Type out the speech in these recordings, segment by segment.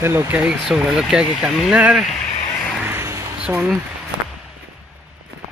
Sé lo que hay sobre lo que hay que caminar. Son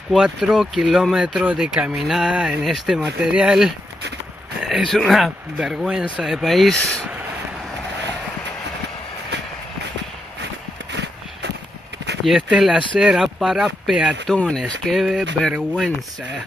4 kilómetros de caminada en este material. Es una vergüenza de país. Y esta es la acera para peatones. Qué vergüenza.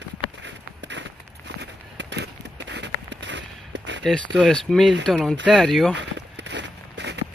Esto es Milton, Ontario.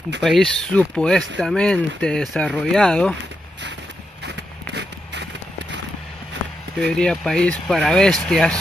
Un país supuestamente desarrollado. Yo diría país para bestias.